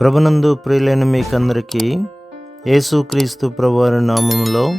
ప్రభునందు ప్రియులైన మీకందరికీ యేసుక్రీస్తు ప్రభువారి నామంలో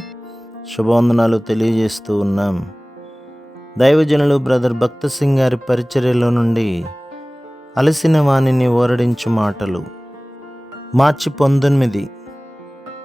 శుభవందనాలు తెలియజేస్తూ ఉన్నాం. దైవజనులు బ్రదర్ భక్త సింగ్ గారి పరిచర్యలో నుండి అలసిన వాణిని ఓరడించు మాటలు. మార్చి పంతొమ్మిది.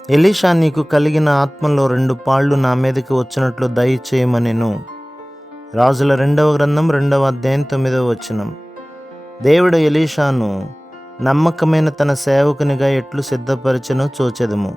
ఎలీషా నీకు కలిగిన ఆత్మలో రెండు పాళ్ళు నా మీదకి వచ్చినట్లు దయచేయమనెను. రాజుల రెండవ గ్రంథం రెండవ అధ్యాయం తొమ్మిదవ వచనం. దేవుడు ఎలీషాను నమ్మకమైన తన సేవకునిగా ఎట్లు సిద్ధపరిచనో చూచెదము.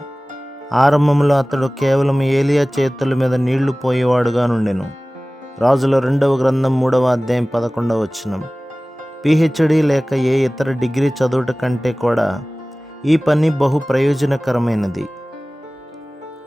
ఆరంభంలో అతడు కేవలం ఏలియా చేతుల మీద నీళ్ళు పోయేవాడుగా నుండెను. రాజుల రెండవ గ్రంథం మూడవ అధ్యాయం పదకొండవ వచనం. పిహెచ్డి లేక ఏ ఇతర డిగ్రీ చదువుట కంటే కూడా ఈ పని బహు ప్రయోజనకరమైనది.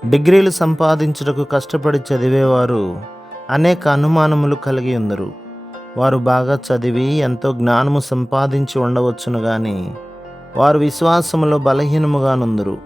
డిగ్రీలు సంపాదించుటకు కష్టపడి చదివేవారు అనేక అనుమానములు కలిగి ఉందరు. వారు బాగా చదివి ఎంతో జ్ఞానము సంపాదించి ఉండవచ్చును గాని వారు విశ్వాసములో బలహీనముగానుందరు.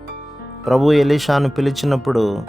ప్రభు ఎలీషాను పిలిచినప్పుడు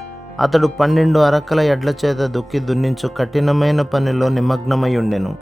అతడు పన్నెండు అరకల ఎడ్ల చేత దుక్కి దున్నించు కఠినమైన పనిలో నిమగ్నమై ఉండెను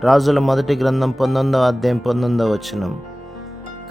రాజుల మొదటి గ్రంథం పంతొమ్మిదవ అధ్యాయం పంతొమ్మిదవ వచనం.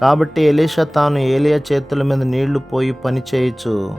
కాబట్టి ఎలీషా తాను ఏలియా చేతుల మీద నీళ్ళు పోయి పని చేయుచు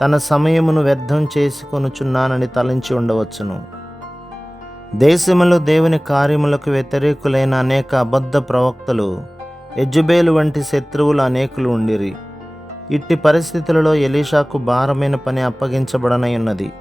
తన సమయమును వ్యర్థం చేసుకొనుచున్నానని తలంచి ఉండవచ్చును. దేశములో దేవుని కార్యములకు వ్యతిరేకులైన అనేక అబద్ధ ప్రవక్తలు ఎజ్జుబేలు వంటి శత్రువులు అనేకులు ఉండిరి. ఇట్టి పరిస్థితులలో ఎలీషాకు భారమైన పని అప్పగించబడనై ఉన్నది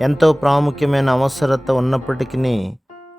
ఎంతో ప్రాముఖ్యమైన అవసరత ఉన్నప్పటికీ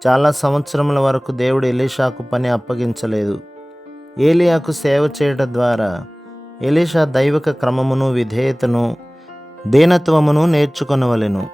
చాలా సంవత్సరముల వరకు దేవుడు ఎలీషాకు పని అప్పగించలేదు. ఏలియాకు సేవ చేయడం ద్వారా ఎలీషా దైవిక క్రమమును విధేయతను దీనత్వమును నేర్చుకొనవలెను.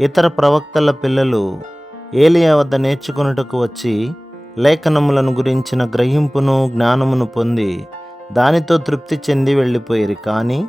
ఇతర ప్రవక్తల పిల్లలు ఏలియా వద్ద నేర్చుకొనుటకు వచ్చి లేఖనములను గురించిన గ్రహింపును జ్ఞానమును పొంది దానితో తృప్తి చెంది వెళ్ళిపోయారు. కానీ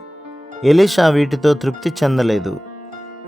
ఎలీషా వీటితో తృప్తి చెందలేదు.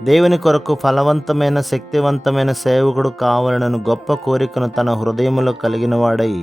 దేవుని కొరకు ఫలవంతమైన శక్తివంతమైన సేవకుడు కావాలనను గొప్ప కోరికను తన హృదయములో కలిగిన వాడై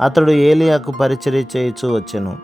అతడు ఏలియాకు పరిచర్య చేయుచూ వచ్చెను.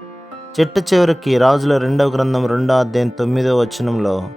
చిట్ట చివరికి రాజుల రెండవ గ్రంథం రెండో అధ్యాయం తొమ్మిదో వచనంలో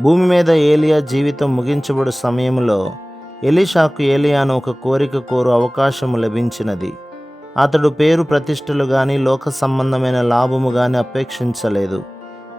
భూమి మీద ఏలియా జీవితం ముగించబడు సమయంలో ఎలీషాకు ఏలియాను ఒక కోరిక కోరు అవకాశము లభించినది. అతడు పేరు ప్రతిష్టలు గాని లోక సంబంధమైన లాభము గాని అపేక్షించలేదు.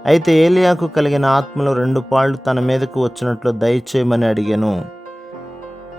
అయితే ఏలియాకు కలిగిన ఆత్మలు రెండు పాళ్ళు తన మీదకు వచ్చినట్లు దయచేయమని అడిగాను.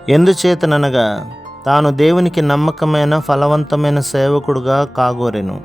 ఎందుచేతననగా తాను దేవునికి నమ్మకమైన ఫలవంతమైన సేవకుడుగా కాగోరెను.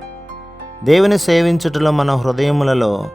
దేవుని సేవించుటలో మన హృదయములలో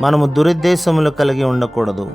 మనము దురుద్దేశములు కలిగి ఉండకూడదు.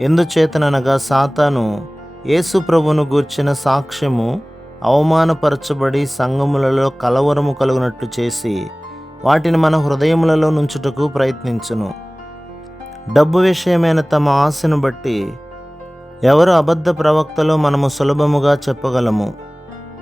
ఎందుచేతననగా సాతాను యేసుప్రభును గూర్చిన సాక్ష్యము అవమానపరచబడి సంఘములలో కలవరము కలుగునట్లు చేసి వాటిని మన హృదయములలో నుంచుటకు ప్రయత్నించును. డబ్బు విషయమైన తమ ఆశను బట్టి ఎవరు అబద్ధ ప్రవక్తలో మనము సులభముగా చెప్పగలము.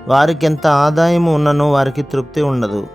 వారికి ఎంత ఆదాయము ఉన్ననో వారికి తృప్తి ఉండదు.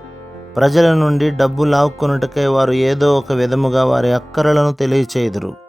ప్రజల నుండి డబ్బు లాక్కొనుటకై వారు ఏదో ఒక విధముగా వారి అక్కరలను తెలియచేయుదురు.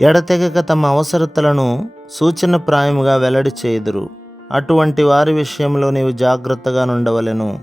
ఎడతెగక తమ అవసరతలను సూచన ప్రాయముగా వెల్లడి చేయుదురు. అటువంటి వారి విషయంలో నీవు జాగ్రత్తగా నుండవలెను.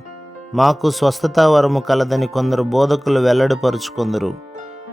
మాకు స్వస్థతా వరము కలదని కొందరు బోధకులు వెల్లడిపరుచుకుందరు.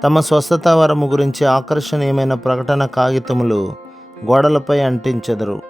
తమ స్వస్థతా వరము గురించి ఆకర్షణీయమైన ప్రకటన కాగితములు గోడలపై అంటించెదరు.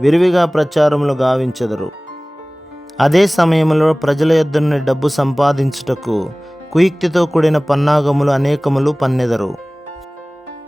విరివిగా ప్రచారములు గావించెదరు. అదే సమయంలో ప్రజల యొద్ద డబ్బు సంపాదించుటకు కుయుక్తితో కూడిన పన్నాగములు అనేకములు పన్నెదరు.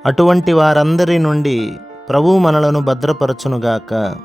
అటువంటి వారందరి నుండి ప్రభు మనలను భద్రపరచునుగాక.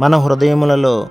మన హృదయములలో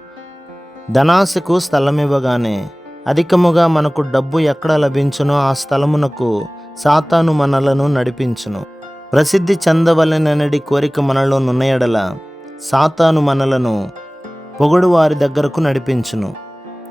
ధనాశకు స్థలమివ్వగానే అధికముగా మనకు డబ్బు ఎక్కడ లభించునో ఆ స్థలమునకు సాతాను మనలను నడిపించును. ప్రసిద్ధి చెందవలననడి కోరిక మనలో నున్నయడల సాతాను మనలను పొగడు వారి దగ్గరకు నడిపించును.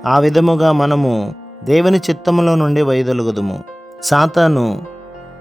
ఆ విధముగా మనము దేవుని చిత్తములో నుండి వైదొలుగుదుము. సాతాను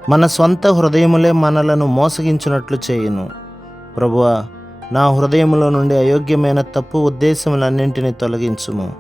మన సొంత హృదయములే మనలను మోసగించినట్లు చేయును. ప్రభువా నా హృదయములో నుండి అయోగ్యమైన తప్పు ఉద్దేశములన్నింటినీ తొలగించుము.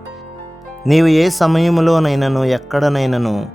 నీవు ఏ సమయములోనైనను ఎక్కడనైనను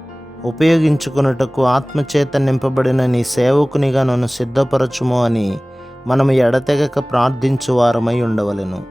ఉపయోగించుకున్నటకు ఆత్మచేత నింపబడిన నీ సేవకునిగా నన్ను సిద్ధపరచుము అని మనము ఎడతెగక ప్రార్థించు వారమై ఉండవలెను.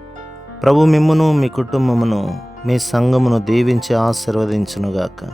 ప్రభు మిమ్మును మీ కుటుంబమును మీ సంఘమును దీవించి ఆశీర్వదించునుగాక.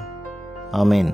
ఆమెన్.